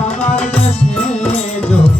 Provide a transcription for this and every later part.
আমার দেশে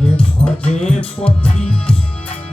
যে ভজে পথি।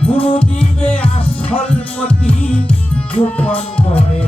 গুরু দিবে আসল মতি গোপন করে।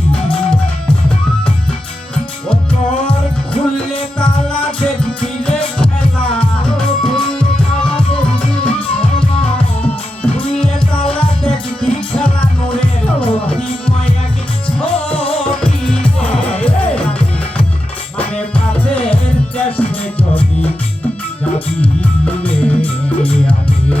আগে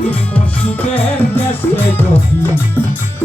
এই মসজিদের দেশে যদি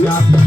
যাবি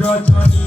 রজনী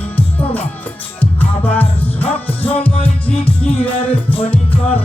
আবার সব সময় জিকিরের ধ্বনি কর।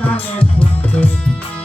কানে শুনতে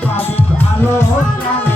পাবি ভালো কানে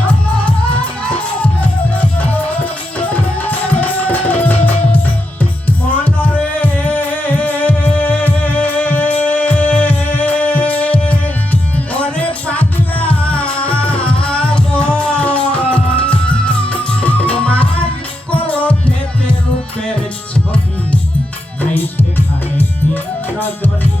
রজনী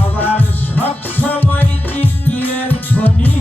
আবার সব সময় জিকিরের ধ্বনি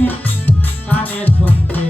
কানে শুনতে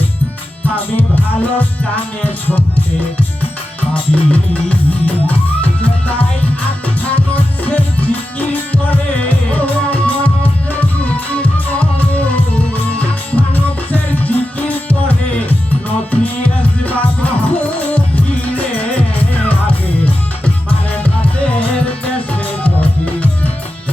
পাবি ভালো কানে শুনতে পাবি।